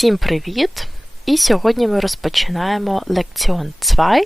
Всім привіт! І сьогодні ми розпочинаємо лекціон 2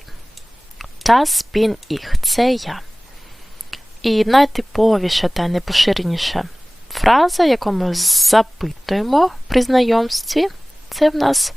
Das bin ich – це я. І найтиповіша та найпоширеніша фраза, яку ми запитуємо при знайомстві, це в нас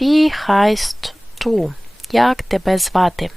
Wie heißt du? Як тебе звати?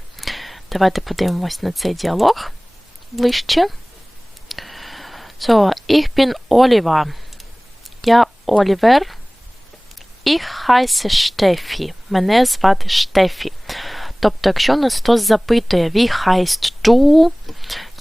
Давайте подивимось на цей діалог ближче. So, ich bin Oliver. Я Олівер. Ich heiße Steffi. Мене звати Штефі. Тобто, якщо нас хтось запитує Wie heißt du,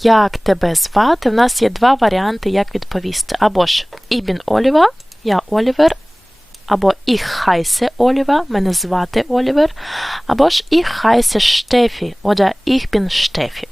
як тебе звати, в нас є два варіанти, як відповісти. Або ж Ich bin Oliver, я Олівер, або Ich heiße Oliver, мене звати Олівер, або ж Ich heiße Steffi, oder Ich bin Steffi.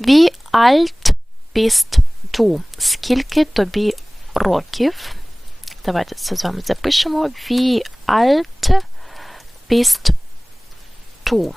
Wie alt bist du? Скільки тобі років? Давайте це з вами запишемо. Wie alt bist du?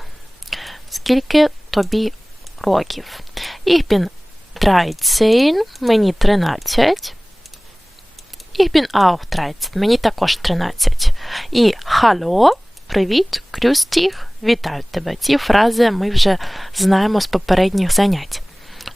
Скільки тобі років? Ich bin 13, мені 13. Ich bin auch 13, мені також 13. І hallo, привіт, dich, вітаю тебе. Ці фрази ми вже знаємо з попередніх занять.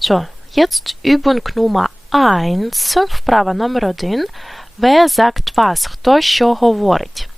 So, jetzt Übung Nummer 1, вправа номер 1. Wer sagt was? Хто що говорить?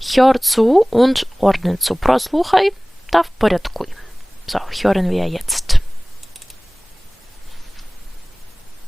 Hör zu und ordne zu. Прослухай та впорядкуй. So, hören wir jetzt.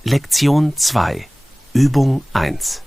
Lektion 2 Übung 1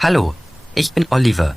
Hallo, ich bin Oliver.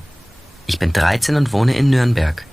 Ich bin 13 und wohne in Nürnberg.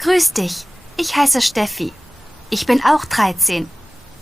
Grüß dich, ich heiße Steffi. Ich bin auch 13.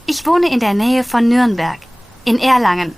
Ich wohne in der Nähe von Nürnberg, in Erlangen.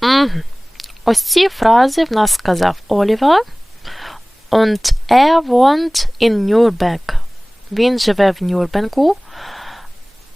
Мгм. Ось ці фрази в нас сказав Олівер. Und er wohnt in Nürnberg. Він живе в Нюрнбергу.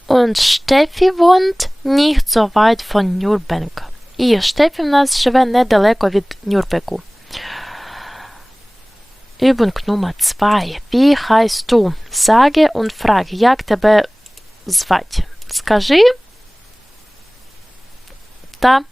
Und Steffi wohnt nicht so weit von Nürnberg. І Штефі в нас живе недалеко від Нюрнбергу. Übung Nummer 2. Wie heißt du? Sage und frage. Як тебе звать? Скажи та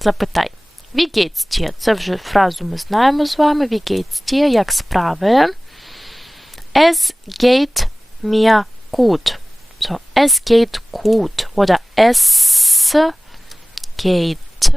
запитай. Wie geht's dir? Це вже фразу ми знаємо з вами. Wie geht's dir? Як справи? Es geht mir gut. So, es geht gut. Oder es geht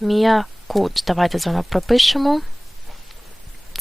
mir gut. Давайте з вами пропишемо.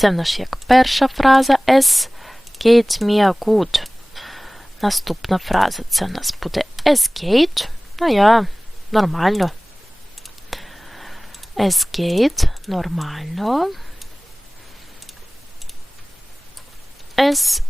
Це в нас як перша фраза Es geht mir gut. Наступна фраза це в нас буде Es geht. Ну, я нормально. Es geht нормально. Es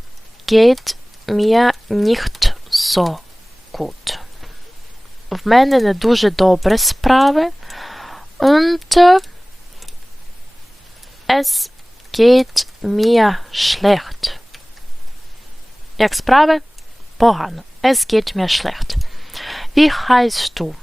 geht mir nicht so gut. В мене не дуже добре справи. Und es geht mir schlecht. Як справи? Погано. Es geht mir schlecht. Wie heißt du?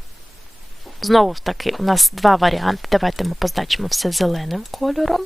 Знову ж таки, у нас два варіанти. Давайте ми позначимо все зеленим кольором.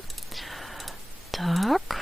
Так.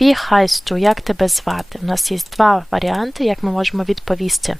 Wie heißt du? Як тебе звати? У нас є два варіанти, як ми можемо відповісти.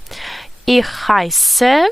Ich heiße,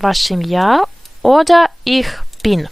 ваше ім'я, oder ich bin.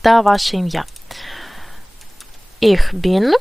Та ваше ім'я. Ich bin.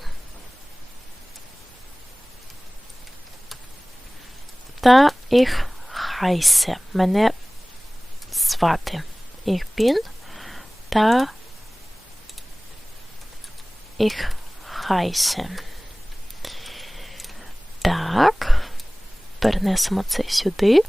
Та ich heiße. Мене звати. Ich bin та ich heiße. Так. Перенесемо це сюди.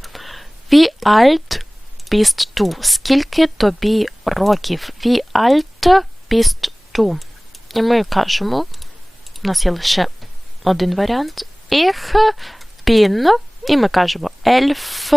Wie alt bist du? Скільки тобі років? Wie alt bist du? І ми кажемо, у нас є лише один варіант. Ich bin, і ми кажемо elf,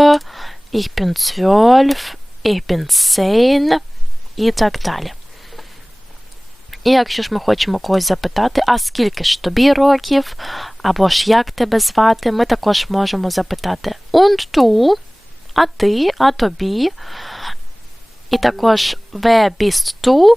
ich bin zwölf, ich bin zehn і так далі. І якщо ж ми хочемо когось запитати, а скільки ж тобі років, або ж як тебе звати, ми також можемо запитати und du, а ти, а тобі. І також wer bist du,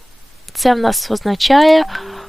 це в нас означає,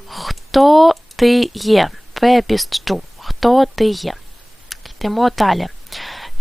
хто ти є. Du, хто ти є. Йдемо далі.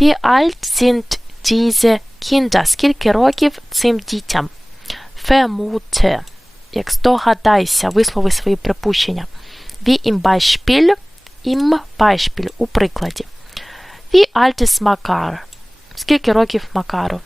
Wie alt sind diese Kinder? Скільки років цим дітям? Vermute. Як здогадайся, вислови свої припущення. Wie im Beispiel. Im Beispiel. У прикладі. Wie alt ist Makar? Скільки років Макару?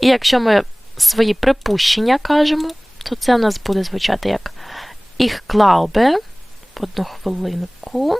І якщо ми свої припущення кажемо, то це у нас буде звучати як Ich glaube. Одну хвилинку.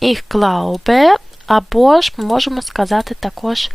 Ich glaube. Або ж ми можемо сказати також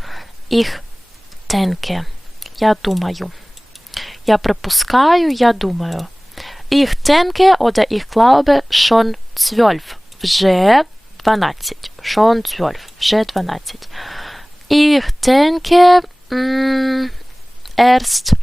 Ich denke. Я думаю. Я припускаю, я думаю. Ich denke oder ich glaube schon 12. Вже 12. Schon 12. Вже 12. Ich denke erst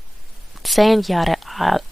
10 Jahre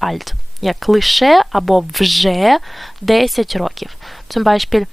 alt. Як лише або вже 10 років. Zum Beispiel,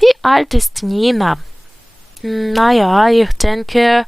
wie alt ist Nina? Naja, ich denke,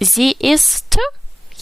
sie ist,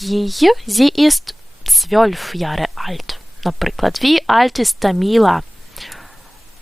її, sie ist 12 Jahre alt. Наприклад, wie alt ist Tamila?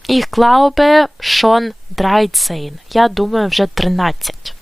Ich glaube schon 13. Я думаю, вже 13.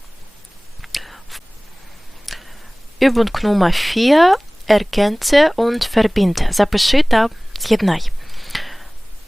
Übung Nummer 4. Ergänze und verbinde. Запиши та з'єднай.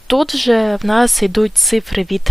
Тут же в нас йдуть цифри від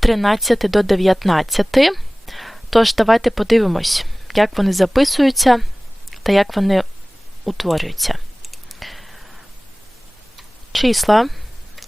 13 до 19. Тож, давайте подивимось, як вони записуються та як вони утворюються. Числа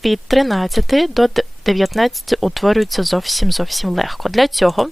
від 13 до 19 утворюються зовсім зовсім легко. Для цього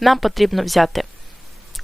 нам потрібно взяти,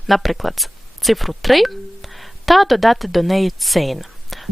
наприклад, цифру 3 та додати до неї цейн.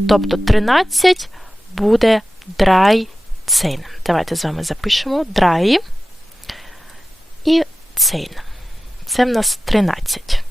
Тобто 13 буде драй цейн. Давайте з вами запишемо драй і цейн. Це в нас 13.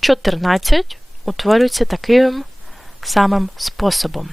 14 утворюється таким самим способом.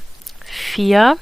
Фіа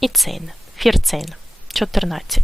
і цейн. Фірцейн. 14.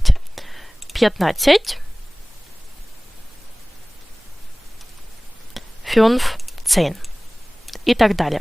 15. 15 і так далі.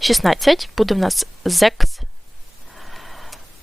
16 буде в нас зекс.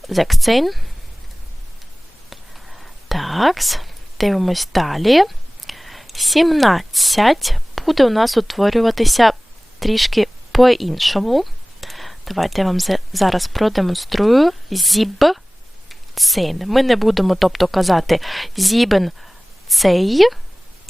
Зексцейн. Так, дивимось далі. 17 буде у нас утворюватися трішки по-іншому. Давайте я вам зараз продемонструю зіб цейн. Ми не будемо, тобто, казати зібен цей.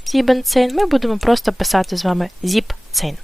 Зібен цейн. Ми будемо просто писати з вами зіп цейн.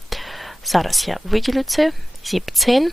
Зараз я виділю це. Зіп цейн.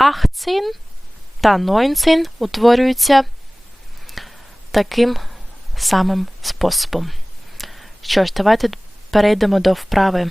18 та 19 утворюються таким самим способом. Що ж, давайте перейдемо до вправи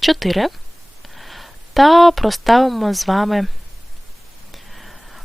4 та проставимо з вами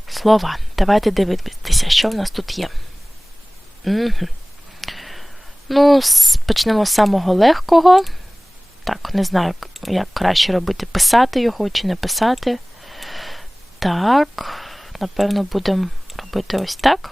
слова. Давайте дивитися, що в нас тут є. Угу. Ну, почнемо з самого легкого. Так, не знаю, як краще робити, писати його чи не писати. Так, напевно, будемо робити ось так.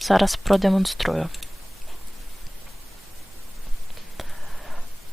Зараз продемонструю.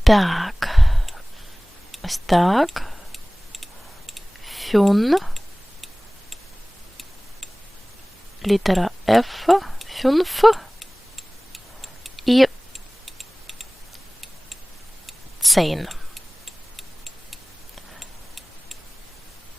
Так. Ось так. Фюн. Літера F. Фюнф. І цейн.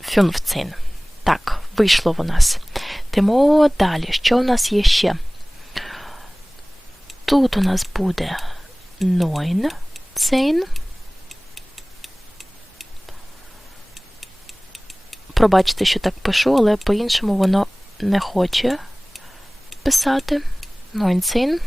Фюнфцейн. Так, вийшло в нас. Йдемо далі. Що у нас є ще? Тут у нас буде neun zehn. Пробачте, що так пишу, але по-іншому воно не хоче писати. Neunzehn.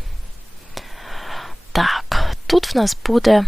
Так, тут в нас буде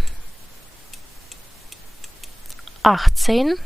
18.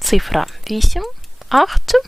Цифра 8, 8.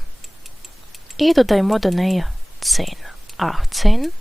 І додаємо до неї цин. 18.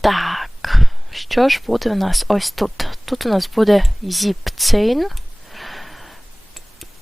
Так, що ж буде у нас ось тут? Тут у нас буде зіпцин.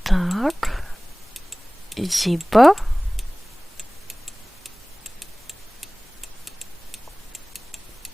Так. Зіба.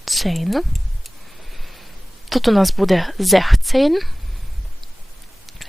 Цейн. Тут у нас буде зехцейн.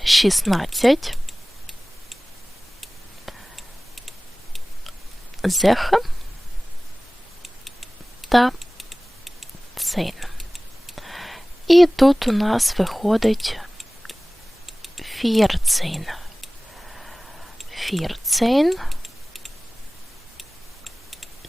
16. Зех та цин. І тут у нас виходить фірцин. Фірцин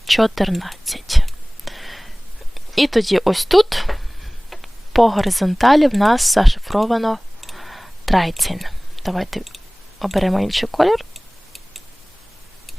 14. І тоді ось тут по горизонталі в нас зашифровано драйцин. Давайте оберемо інший колір.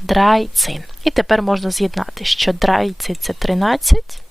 Драйцин. І тепер можна з'єднати, що драйцин це 13.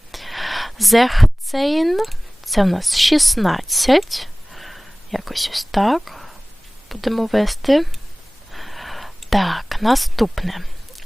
Зехцейн це в нас 16. Якось ось так. Будемо вести. Так, наступне.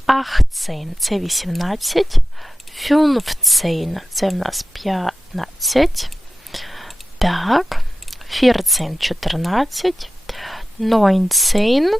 Ахцейн це 18. Фюнфцейн це в нас 15. Так. Фірцейн 14. Нойнцейн.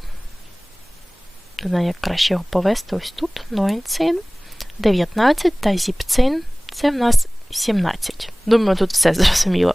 Не знаю, як краще його повести ось тут. Нойнцейн. 19 та зіпцейн це в нас 17. Думаю, тут все зрозуміло.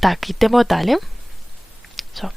Так, йдемо далі. Все.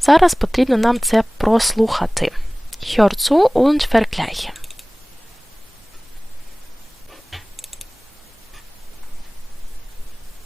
Зараз потрібно нам це прослухати. Hör zu und vergleiche.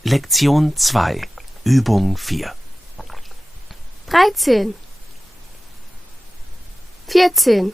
Lektion 2. Übung 4. 13 14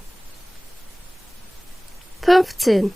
15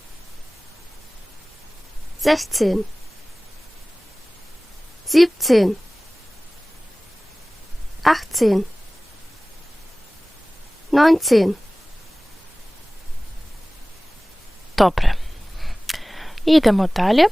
16 17 18 19 Добре. І йдемо далі.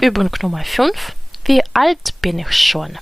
Übung номер 5. Wie alt bin ich schon?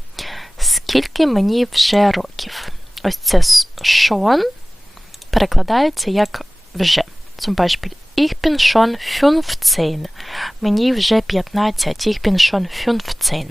Скільки мені вже років? Ось це schon перекладається як вже. Zum Beispiel, ich bin schon 15. Мені вже 15. Ich bin schon 15.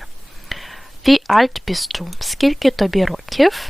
Wie alt bist du? Скільки тобі років?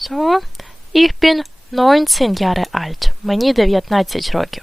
So. Ich bin 19 Jahre alt. Мені 19 років.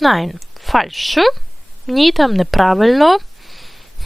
Nein, falsch. Ні, там неправильно.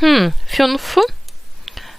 Хм, fünf.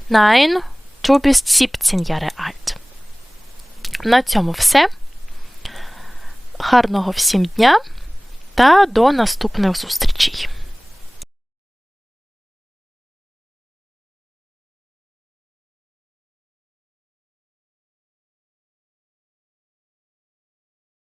Nein, du bist 17 Jahre alt. На цьому все. Гарного всім дня та до наступних зустрічей.